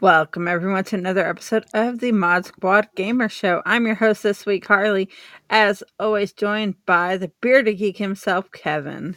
Welcome, everyone, to another episode of the Mod Squad Gamer Show. I'm your host this week, Harley, as always, joined by the bearded geek himself, Kevin.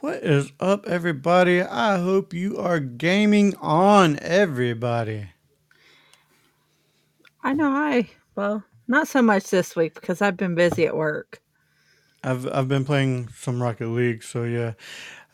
What is up, everybody? I hope you are gaming on, everybody. I know I, well, not so much this week because I've been busy at work. I've I've been playing some Rocket League, so yeah.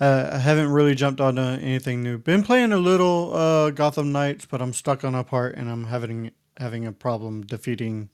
Uh, I haven't really jumped onto anything new. Been playing a little uh, Gotham Knights, but I'm stuck on a part and I'm having having a problem defeating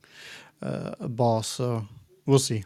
uh, a boss. So we'll see.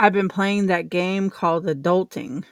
I've been playing that game called Adulting.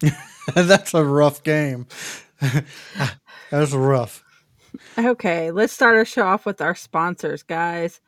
That's a rough game. That's rough. Okay, let's start our show off with our sponsors, guys.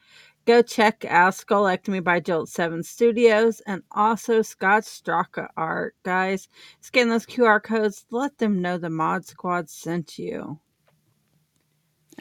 Go check out Skullectomy by Jolt 7 Studios and also Scott Straka Art. Guys, scan those QR codes. Let them know the Mod Squad sent you.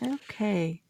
Okay.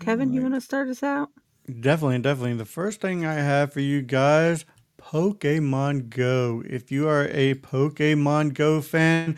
Kevin, right. you want to start us out? Definitely, definitely. The first thing I have for you guys Pokemon Go. If you are a Pokemon Go fan,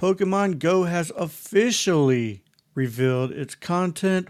Pokemon Go has officially revealed its content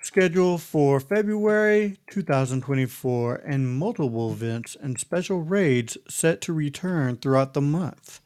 schedule for February 2024 and multiple events and special raids set to return throughout the month.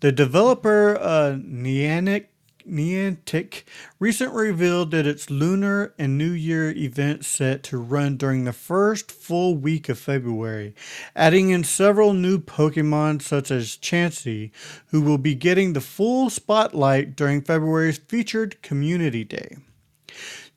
The developer uh, Niantic Niantic recently revealed that its Lunar and New Year event set to run during the first full week of February, adding in several new Pokemon such as Chansey, who will be getting the full spotlight during February's featured Community Day.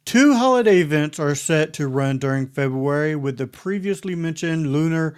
Two holiday events are set to run during February, with the previously mentioned Lunar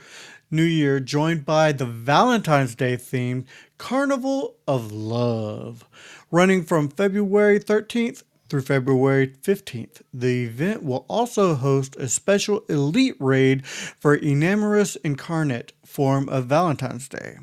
New Year joined by the Valentine's Day themed Carnival of Love, running from February 13th through February 15th. The event will also host a special elite raid for Enamorus Incarnate form of Valentine's Day.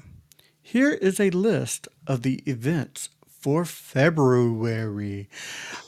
Here is a list of the events for February.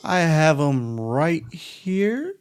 I have them right here.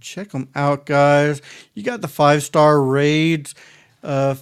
Check them out, guys. You got the five star raids uh,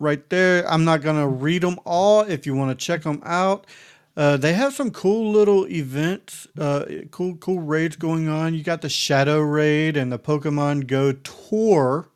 right there. I'm not going to read them all if you want to check them out. Uh, they have some cool little events, uh, cool cool raids going on. You got the Shadow Raid and the Pokemon Go Tour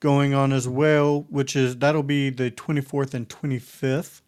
going on as well, which is that'll be the 24th and 25th.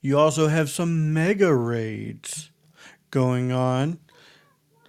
You also have some mega raids going on.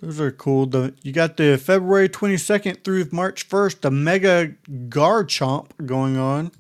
Those are cool. The you got the February 22nd through March 1st, the Mega Garchomp going on.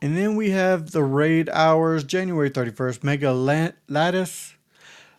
And then we have the raid hours, January 31st, Mega Latias.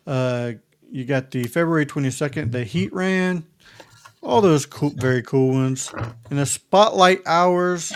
Uh, you got the February 22nd, the Heatran. All those cool, very cool ones. And the Spotlight hours,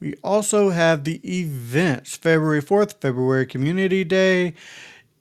we also have the events February 4th, February Community Day.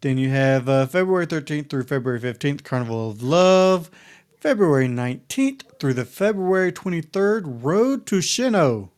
Then you have uh, February 13th through February 15th, Carnival of Love. February 19th through the February 23rd, Road to Sinnoh.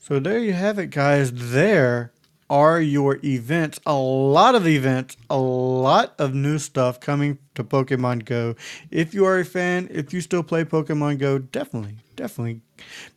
So there you have it, guys. There are your events. A lot of events, a lot of new stuff coming to Pokemon Go. If you are a fan, if you still play Pokemon Go, definitely, definitely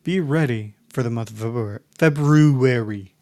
be ready for the month of February. February.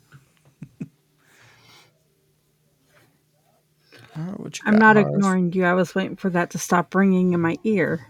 I'm not ignoring you. I was waiting for that to stop ringing in my ear.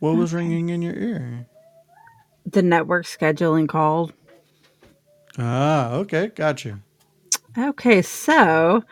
What was ringing in your ear? The network scheduling call. Ah, okay, got you. Okay, so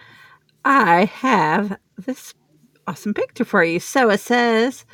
I have this awesome picture for you. So it says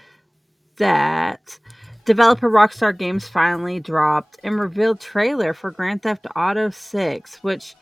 that Developer Rockstar Games finally dropped and revealed trailer for Grand Theft Auto 6, which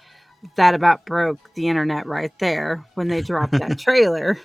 that about broke the internet right there when they dropped that trailer.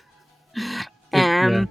And yeah.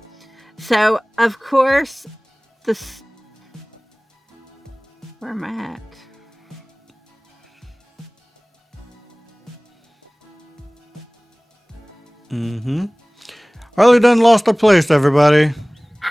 so, of course, this. Where am I at? Mm hmm. Harley done lost a place, everybody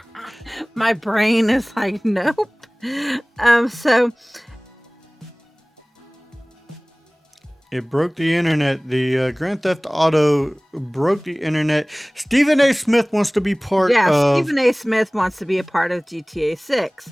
my brain is like, nope. Um, so it broke the internet. The uh, Grand Theft Auto broke the internet. Stephen A. Smith wants to be part of yeah, of. Stephen A. Smith wants to be a part of GTA 6.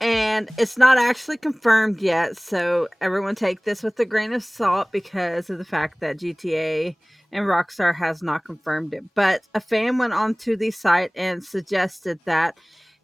and it's not actually confirmed yet so everyone take this with a grain of salt because of the fact that gta and rockstar has not confirmed it but a fan went onto the site and suggested that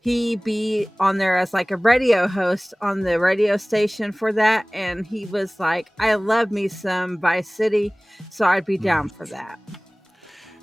he be on there as like a radio host on the radio station for that and he was like i love me some vice city so i'd be down for that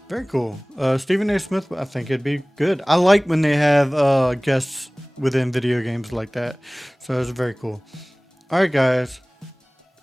Very cool. Uh, Stephen A. Smith, I think it'd be good. I like when they have uh, guests within video games like that. So it's very cool. All right, guys.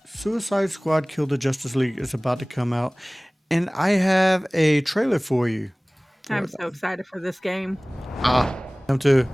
Suicide Squad Kill the Justice League is about to come out. And I have a trailer for you. i'm so excited for this game I am too.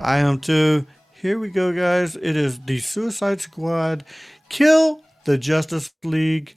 I am too. Here we go, guys. It is the Suicide Squad Kill the Justice League.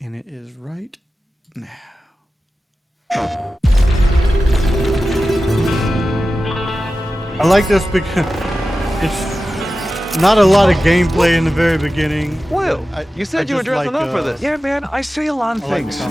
And it is right now. I like this because it's not a lot of gameplay in the very beginning. Will, I- you I said you were just dressing like, up for uh, this. Yeah, man, I sail on I like things. the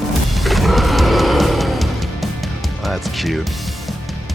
That's cute.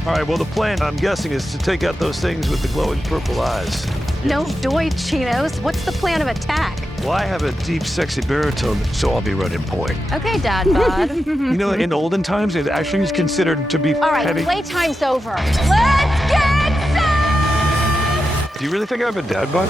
All right, well, the plan, I'm guessing, is to take out those things with the glowing purple eyes. No doy, Chinos. What's the plan of attack? Well, I have a deep, sexy baritone, so I'll be running point. Okay, Dad Bod. You know, in olden times, it actually was considered to be All right, petty. playtime's over. Let's get some! Do you really think I have a dad bod?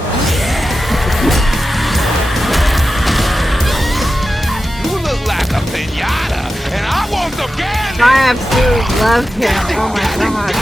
I want some i absolutely love him oh my god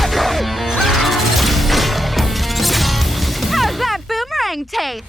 How's that boomerang taste?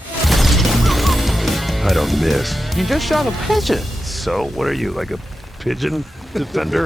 I don't miss. You just shot a pigeon. So, what are you, like a pigeon defender?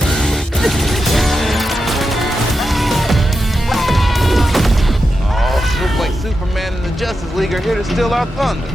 Oh, looks like Superman and the Justice League are here to steal our thunder.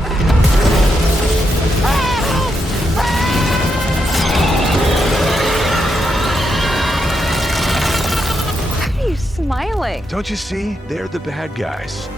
Don't you see? They're the bad guys.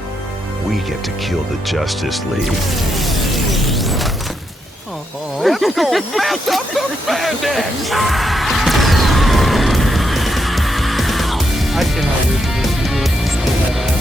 We get to kill the Justice League. Let's go mess up the spandex. I cannot wait for this to look so badass.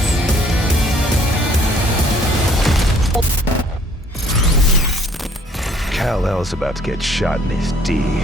Kal El's about to get shot in his D.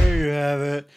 There you have it.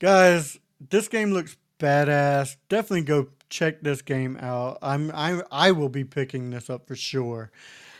Guys, this game looks badass. Definitely go check this game out. I'm I I will be picking this up for sure.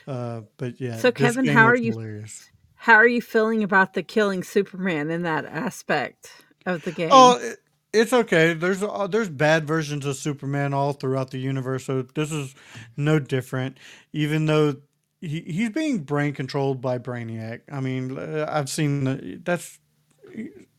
Uh, but yeah. So, Kevin, how are you- Hilarious. How are you feeling about the killing Superman in that aspect of the game? Oh, it, it's okay. There's uh, there's bad versions of Superman all throughout the universe, so this is no different. Even though he, he's being brain controlled by Brainiac. I mean, uh, I've seen the, that's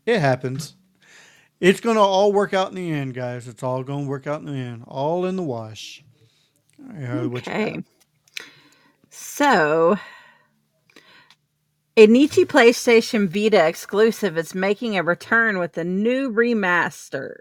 it happens. It's gonna all work out in the end, guys. It's all gonna work out in the end. All in the wash. All right, what okay. So, a niche PlayStation Vita exclusive is making a return with a new remaster,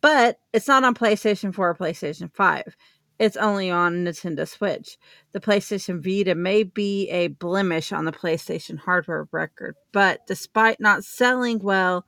but it's not on PlayStation 4 or PlayStation 5. It's only on Nintendo Switch. The PlayStation Vita may be a blemish on the PlayStation hardware record, but despite not selling well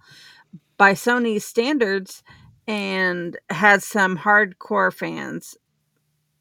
by Sony's standards and has some hardcore fans,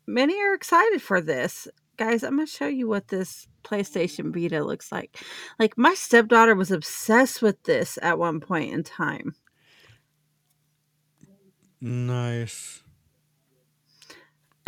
many are excited for this. Guys, I'm going to show you what this PlayStation Vita looks like. Like, my stepdaughter was obsessed with this at one point in time. Nice.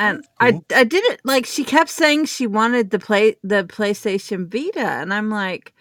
And Cool. I I didn't like she kept saying she wanted the play the PlayStation Vita and I'm like,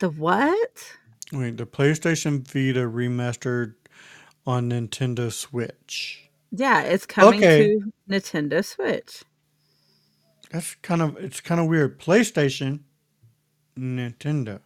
"The what?" Wait, the PlayStation Vita remastered on Nintendo Switch. Yeah, it's coming Okay. to Nintendo Switch. That's kind of it's kind of weird. PlayStation, Nintendo.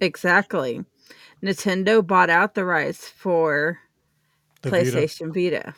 Exactly. Nintendo bought out the rights for The Vita. PlayStation Vita.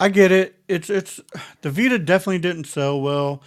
I get it. It's it's the Vita definitely didn't sell well.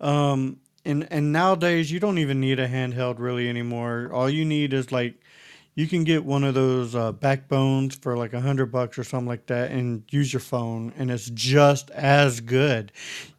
Um and and nowadays you don't even need a handheld really anymore. All you need is like you can get one of those uh, backbones for like a hundred bucks or something like that and use your phone and it's just as good.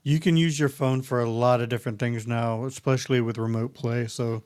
You can use your phone for a lot of different things now, especially with remote play. So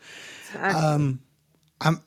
um I'm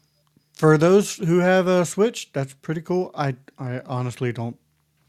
for those who have a Switch, that's pretty cool. I I honestly don't.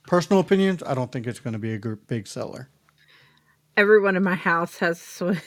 Personal opinions, I don't think it's going to be a gr- big seller. Everyone in my house has a Switch,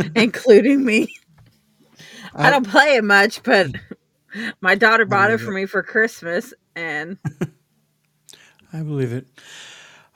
including me. I, I- don't play it much, but my daughter bought it for it. me for Christmas, and I believe it.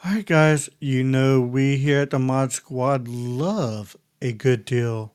All right, guys. You know we here at the Mod Squad love a good deal,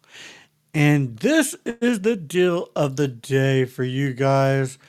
and this is the deal of the day for you guys.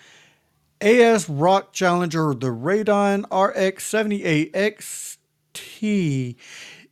ASRock Challenger, the Radeon RX 78XT,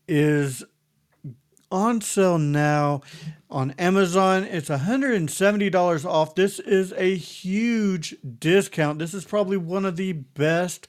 is on sale now on Amazon. It's $170 off. This is a huge discount. This is probably one of the best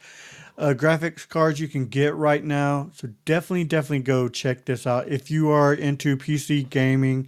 uh, graphics cards you can get right now. So definitely, definitely go check this out. If you are into PC gaming,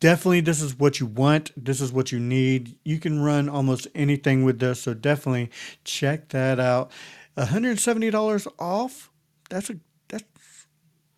definitely this is what you want. This is what you need. You can run almost anything with this. So definitely check that out. $170 off. That's a that's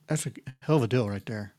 that's a hell of a deal right there.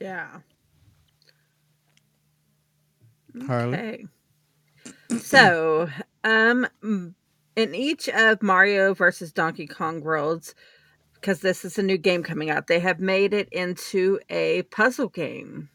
yeah. Harley. Okay. So, um, in each of Mario versus Donkey Kong worlds, because this is a new game coming out, they have made it into a puzzle game.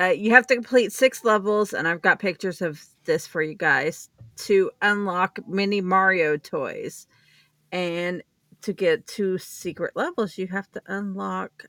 Uh, you have to complete six levels, and I've got pictures of this for you guys to unlock mini Mario toys. And to get two secret levels, you have to unlock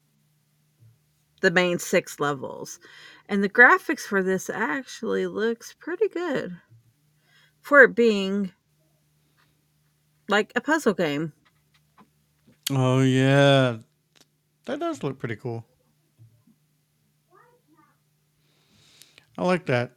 the main six levels. And the graphics for this actually looks pretty good for it being like a puzzle game. Oh yeah. That does look pretty cool. I like that.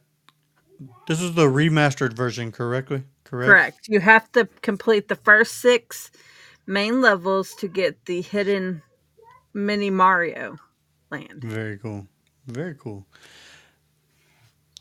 This is the remastered version, correctly? Correct. Correct. You have to complete the first six main levels to get the hidden mini Mario land. Very cool. Very cool.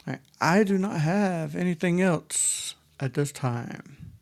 Right. I do not have anything else at this time.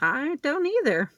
I don't either.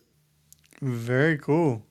Very cool.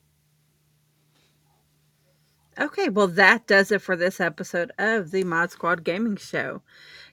Okay, well, that does it for this episode of the Mod Squad Gaming Show.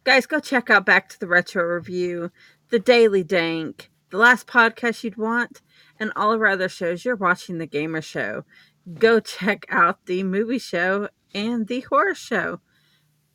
Guys, go check out Back to the Retro Review, The Daily Dank, The Last Podcast You'd Want, and all of our other shows. You're watching The Gamer Show. Go check out the movie show and the horror show.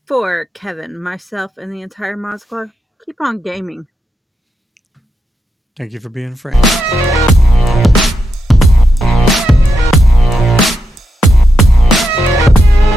For Kevin, myself, and the entire Mod Squad, keep on gaming. Thank you for being a friend.